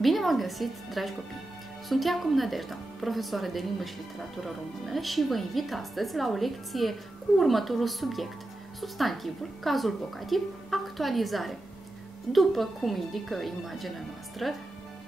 am găsit, dragi copii! Sunt Iacom Nădejda, profesoară de limbă și literatură română și vă invit astăzi la o lecție cu următorul subiect. Substantivul, cazul vocativ, actualizare. După cum indică imaginea noastră,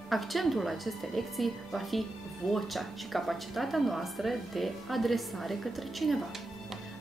accentul acestei lecții va fi vocea și capacitatea noastră de adresare către cineva.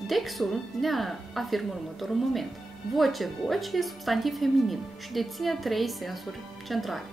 Dexul ne afirmă următorul moment. Voce, voce e substantiv feminin și deține trei sensuri centrale.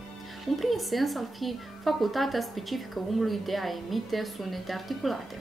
Un prim sens ar fi facultatea specifică omului de a emite sunete articulate.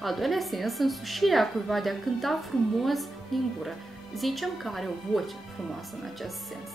Al doilea sens, însușirea cuiva de a cânta frumos din gură. Zicem că are o voce frumoasă în acest sens.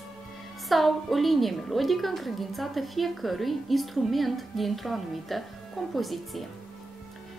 Sau o linie melodică încredințată fiecărui instrument dintr-o anumită compoziție.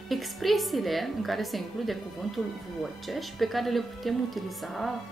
Expresiile în care se include cuvântul voce și pe care le putem utiliza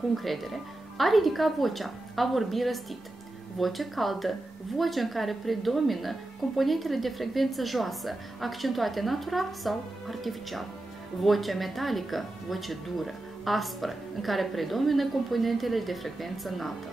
cu încredere, a ridica vocea, a vorbi răstit. Voce caldă, voce în care predomină componentele de frecvență joasă, accentuate natural sau artificial. Voce metalică, voce dură, aspră, în care predomină componentele de frecvență înaltă.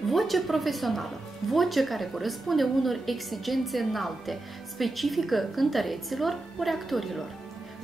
Voce profesională, voce care corespunde unor exigențe înalte, specifică cântăreților ori actorilor.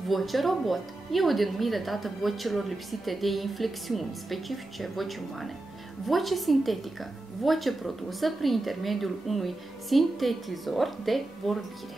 Voce robot e o denumire dată vocilor lipsite de inflexiuni specifice voci umane. Voce sintetică, voce produsă prin intermediul unui sintetizor de vorbire.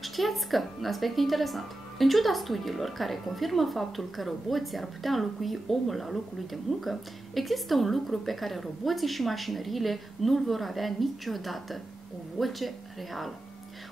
Știați că, un aspect interesant, în ciuda studiilor care confirmă faptul că roboții ar putea înlocui omul la locul lui de muncă, există un lucru pe care roboții și mașinăriile nu-l vor avea niciodată, o voce reală.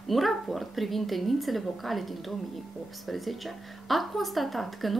Un raport privind tendințele vocale din 2018 a constatat că 93%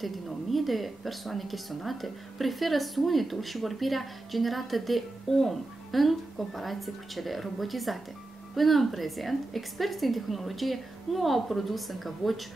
din 1000 de persoane chestionate preferă sunetul și vorbirea generată de om în comparație cu cele robotizate. Până în prezent, experții în tehnologie nu au produs încă voci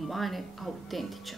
umane autentice.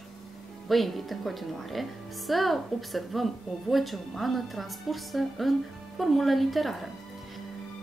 Vă invit în continuare să observăm o voce umană transpusă în formulă literară.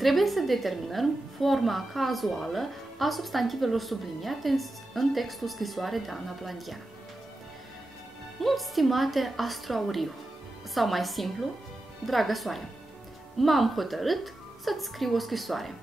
Trebuie să determinăm forma cazuală a substantivelor subliniate în textul scrisoare de Ana Blandian. Mult stimate astroauriu, sau mai simplu, dragă soare, m-am hotărât să-ți scriu o scrisoare.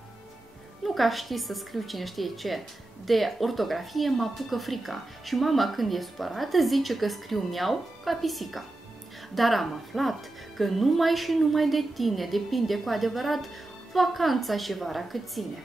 Nu ca știi să scriu cine știe ce, de ortografie mă apucă frica și mama când e supărată zice că scriu miau ca pisica. Dar am aflat că numai și numai de tine depinde cu adevărat vacanța și vara cât ține.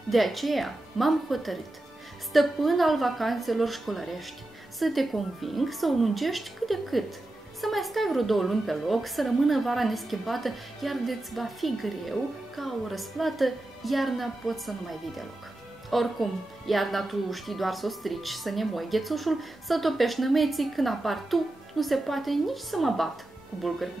De aceea m-am hotărât, stăpân al vacanțelor școlărești, să te conving să o lungești cât de cât, să mai stai vreo două luni pe loc, să rămână vara neschimbată, iar de-ți va fi greu ca o răsplată, iarna poți să nu mai vii deloc. Oricum, iarna tu știi doar să o strici, să ne moi ghețușul, să topești nămeții, când apar tu, nu se poate nici să mă bat cu bulgări cu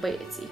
băieții.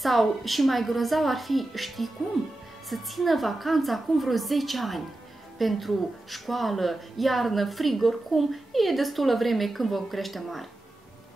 Sau, și mai grozav ar fi, știi cum? Să țină vacanța acum vreo 10 ani. Pentru școală, iarnă, frig, oricum, e destulă vreme când vom crește mari.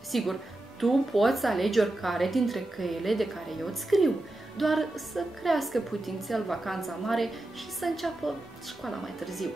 Sigur, tu poți să alegi oricare dintre căile de care eu îți scriu, doar să crească putințel vacanța mare și să înceapă școala mai târziu.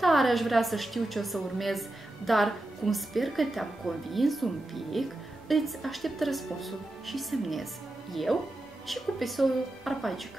Tare aș vrea să știu ce o să urmez, dar cum sper că te-am convins un pic, îți aștept răspunsul și semnez eu și cu pisoiul arpaigic.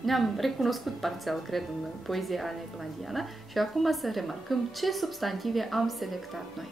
Ne-am recunoscut parțial, cred, în poezia neerlandiană și acum să remarcăm ce substantive am selectat noi.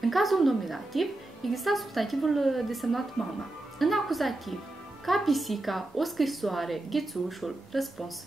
În cazul nominativ, exista substantivul desemnat mama. În acuzativ, ca pisica, o scrisoare, ghețușul, răspuns.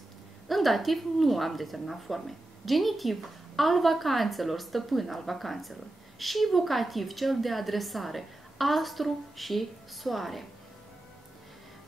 În dativ nu am determinat forme. Genitiv, al vacanțelor, stăpân al vacanțelor. Și vocativ, cel de adresare, astru și soare.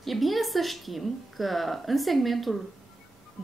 E bine să știm că în segmentul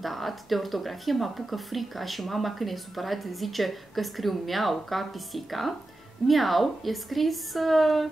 dat de ortografie mă apucă frica și mama când e supărat zice că scriu miau ca pisica, miau e scris uh,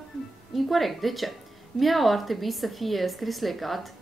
incorrect. De ce? Miau ar trebui să fie scris legat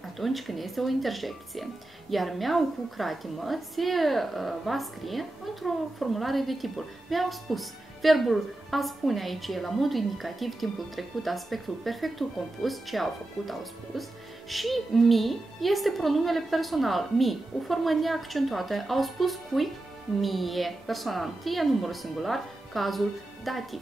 atunci când este o interjecție, iar miau cu cratimă se uh, va scrie într-o formulare de tipul mi-au spus, Verbul a spune aici e la modul indicativ timpul trecut, aspectul perfectul compus, ce au făcut, au spus, și mi este pronumele personal, mi, o formă neaccentuată, au spus cui, mie, personal, e numărul singular, cazul dativ.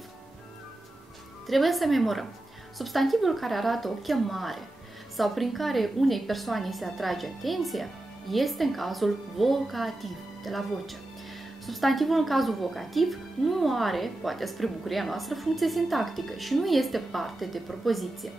Trebuie să memorăm. Substantivul care arată o chemare sau prin care unei persoane se atrage atenția este în cazul vocativ, de la voce. Substantivul în cazul vocativ nu are, poate spre bucuria noastră, funcție sintactică și nu este parte de propoziție.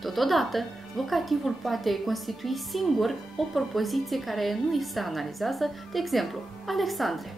Totodată, vocativul poate constitui singur o propoziție care nu îi se analizează, de exemplu, Alexandre.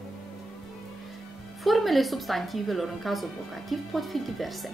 Formele substantivelor în cazul vocativ pot fi diverse.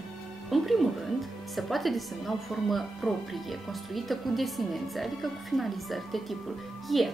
În primul rând, se poate desemna o formă proprie, construită cu desinențe, adică cu finalizări de tipul e,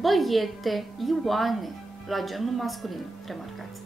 băiete, ioane, la genul masculin, remarcați.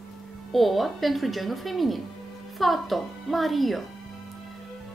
O pentru genul feminin, fato, mario.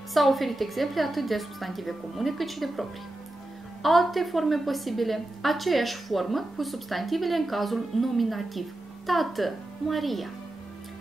S-au oferit exemple atât de substantive comune cât și de proprii. Alte forme posibile, aceeași formă cu substantivele în cazul nominativ, tată, Maria.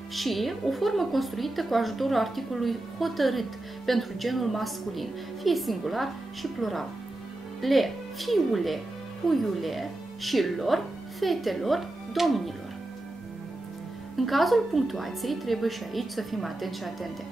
Și o formă construită cu ajutorul articolului hotărât pentru genul masculin, fie singular și plural. Le, fiule, puiule și lor, fetelor, domnilor. În cazul punctuației trebuie și aici să fim atenți și atente.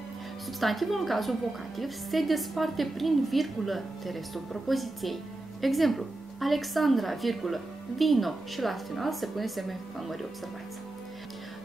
Substantivul în cazul vocativ se desparte prin virgulă de restul propoziției. Exemplu, Alexandra, virgulă, vino și la final se pune semne exclamării observați.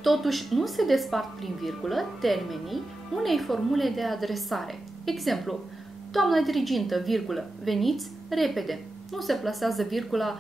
Totuși, nu se despart prin virgulă termenii unei formule de adresare. Exemplu, doamna dirigintă, virgulă, veniți repede. Nu se plasează virgula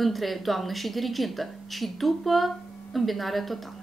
între doamnă și dirigintă, ci după îmbinarea totală.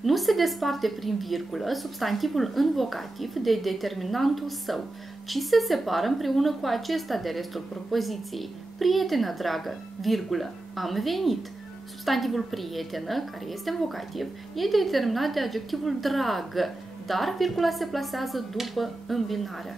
Nu se desparte prin virgulă substantivul învocativ de determinantul său, ci se separă împreună cu acesta de restul propoziției. Prietenă dragă, virgulă, am venit. Substantivul prietenă, care este învocativ, e determinat de adjectivul dragă, dar virgula se plasează după îmbinarea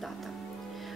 dată.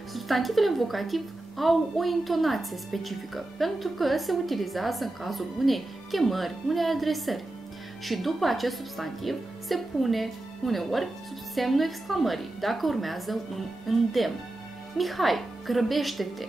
Substantivele învocativ au o intonație specifică, pentru că se utilizează în cazul unei chemări, unei adresări. Și după acest substantiv se pune uneori sub semnul exclamării, dacă urmează un îndemn. Mihai, grăbește-te!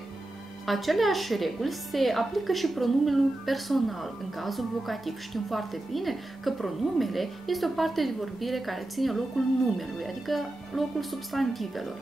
Aceleași reguli se aplică și pronumelul personal în cazul vocativ. Știm foarte bine că pronumele este o parte de vorbire care ține locul numelui, adică locul substantivelor.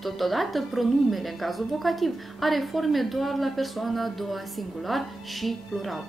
Totodată, pronumele în cazul vocativ are forme doar la persoana a doua singular și plural.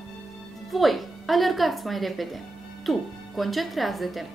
Voi, alergați mai repede. Tu, concentrează-te.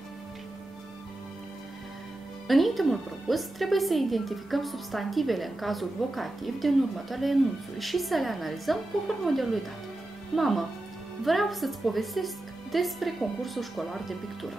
În intimul propus, trebuie să identificăm substantivele în cazul vocativ din următoarele enunțuri și să le analizăm conform modelului dat. Mamă, vreau să-ți povestesc despre concursul școlar de pictură.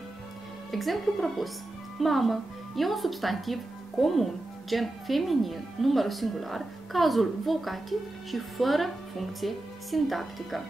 Exemplu propus. Mamă e un substantiv comun gen feminin, numărul singular, cazul vocativ și fără funcție sintactică.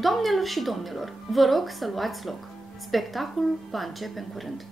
Doamnelor și domnilor, vă rog să luați loc. Spectacolul va începe în curând.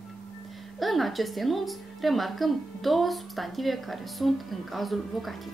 În acest enunț remarcăm două substantive care sunt în cazul vocativ.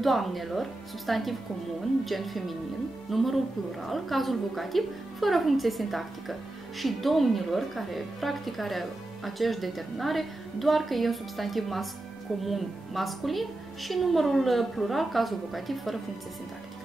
Doamnelor, substantiv comun, gen feminin, numărul plural, cazul vocativ, fără funcție sintactică. Și domnilor, care practic are aceeași determinare, doar că e un substantiv mas comun masculin și numărul uh, plural, cazul vocativ, fără funcție sintactică.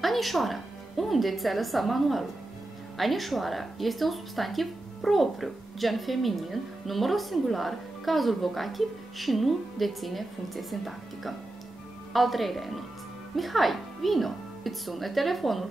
Anișoara. Unde ți-a lăsat manualul? Anișoara este un substantiv propriu, gen feminin, numărul singular, cazul vocativ și nu deține funcție sintactică. Al treilea enunț. Mihai, vino, îți sună telefonul.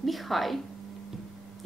Mihai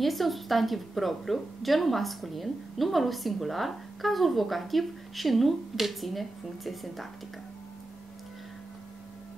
este un substantiv propriu, genul masculin, numărul singular, cazul vocativ și nu deține funcție sintactică.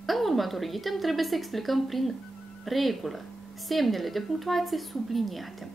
În următorul item trebuie să explicăm prin regulă semnele de punctuație subliniate.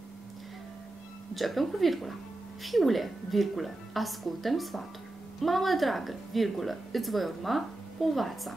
Începem cu virgula. Fiule, virgulă, ascultă-mi sfatul. Mamă dragă, virgulă, îți voi urma povața.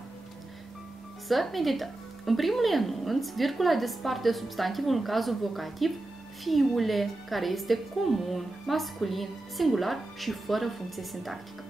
Să medităm. În primul enunț, virgula desparte substantivul în cazul vocativ fiule, care este comun, masculin, singular și fără funcție sintactică.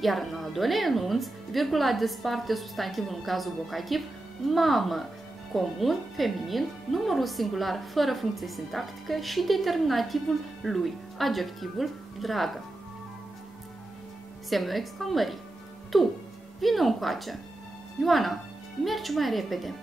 Iar în al doilea enunț, virgula desparte substantivul în cazul vocativ mamă, comun, feminin, numărul singular fără funcție sintactică și determinativul lui, adjectivul dragă. Semnul exclamării. Tu, vină încoace. Ioana, mergi mai repede.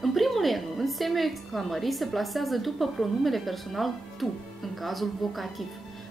În primul enunț, semnul exclamării se plasează după pronumele personal tu, în cazul vocativ.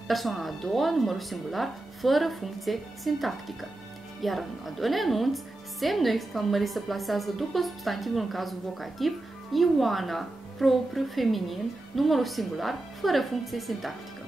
Persoana a doua, numărul singular, fără funcție sintactică. Iar în al doilea enunț, semnul exclamării se plasează după substantivul în cazul vocativ Ioana, propriu, feminin, numărul singular, fără funcție sintactică.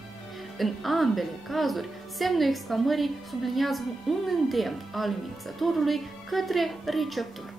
În ambele cazuri, semnul exclamării subliniază un îndemn al amenințătorului către receptor.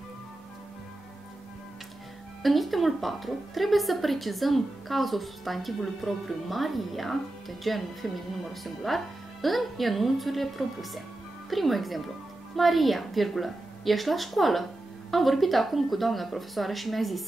În itemul 4, trebuie să precizăm cazul substantivului propriu Maria, de genul feminin numărul singular, în enunțurile propuse. Primul exemplu. Maria, virgulă, ești la școală. Am vorbit acum cu doamna profesoară și mi-a zis.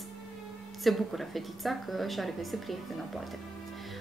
Se bucură fetița că și-a regăsit prietena, poate.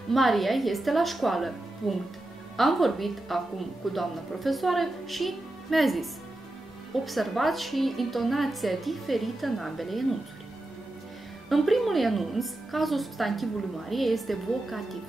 Maria este la școală, punct. Am vorbit acum cu doamna profesoară și mi-a zis. Observați și intonația diferită în ambele enunțuri. În primul enunț, cazul substantivului Maria este vocativ.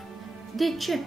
De ce?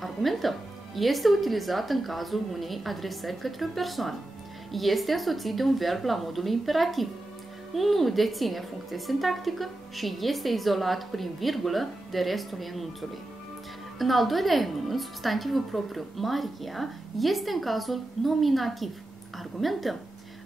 Argumentăm. Este utilizat în cazul unei adresări către o persoană. Este însoțit de un verb la modul imperativ. Nu deține funcție sintactică și este izolat prin virgulă de restul enunțului. În al doilea enunț, substantivul propriu Maria este în cazul nominativ. Argumentăm.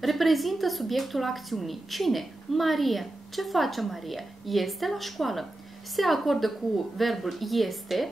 Reprezintă subiectul acțiunii. Cine? Maria. Ce face Maria? Este la școală. Se acordă cu verbul este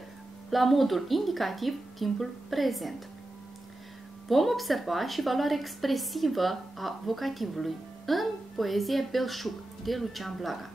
la modul indicativ timpul prezent. Vom observa și valoarea expresivă a vocativului în poezia Belșug de Lucian Blaga.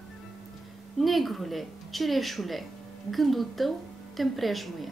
Negrule, cireșule, gândul tău te împrejmuie.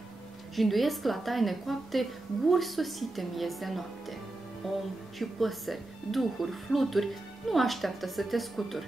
Jinduiesc la taine coapte guri sosite miez de noapte. Om și păsări, duhuri, fluturi, nu așteaptă să te scuturi.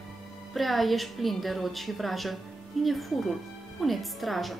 Prea ești plin de rod și vrajă, vine furul, puneți straja.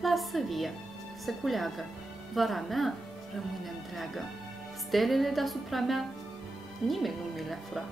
Lasă vie, să culeagă, vara mea rămâne întreagă. Stelele deasupra mea, nimeni nu mi le fura.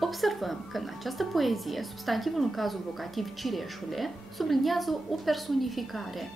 Observăm că în această poezie, substantivul în cazul vocativ cireșule subliniază o personificare.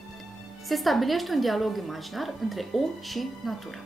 Se stabilește un dialog imaginar între om și natură.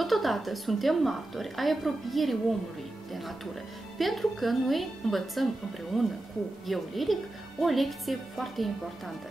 Totodată suntem martori ai apropierii omului de natură, pentru că noi învățăm împreună cu eu liric o lecție foarte importantă.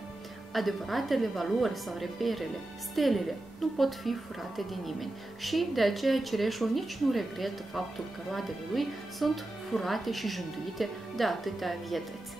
Adevăratele valori sau reperele, stelele, nu pot fi furate de nimeni și de aceea cireșul nici nu regretă faptul că roadele lui sunt furate și jânduite de atâtea vietăți.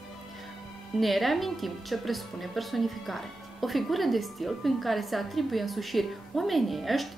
Ne reamintim ce presupune personificare. O figură de stil prin care se atribuie însușiri omenești,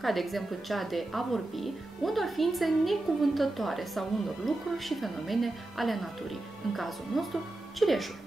ca de exemplu cea de a vorbi, unor ființe necuvântătoare sau unor lucruri și fenomene ale naturii, în cazul nostru, cireșul.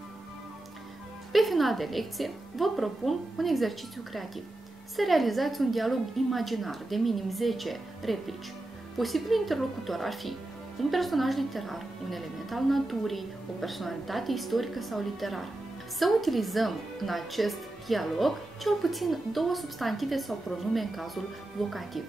Pe final de lecție, vă propun un exercițiu creativ. Să realizați un dialog imaginar de minim 10 replici. Posibil interlocutor ar fi un personaj literar, un element al naturii, o personalitate istorică sau literară. Să utilizăm în acest dialog cel puțin două substantive sau pronume în cazul vocativ.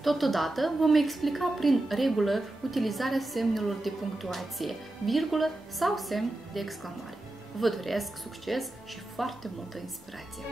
Totodată vom explica prin regulă utilizarea semnelor de punctuație, virgulă sau semn de exclamare. Vă doresc succes și foarte multă inspirație!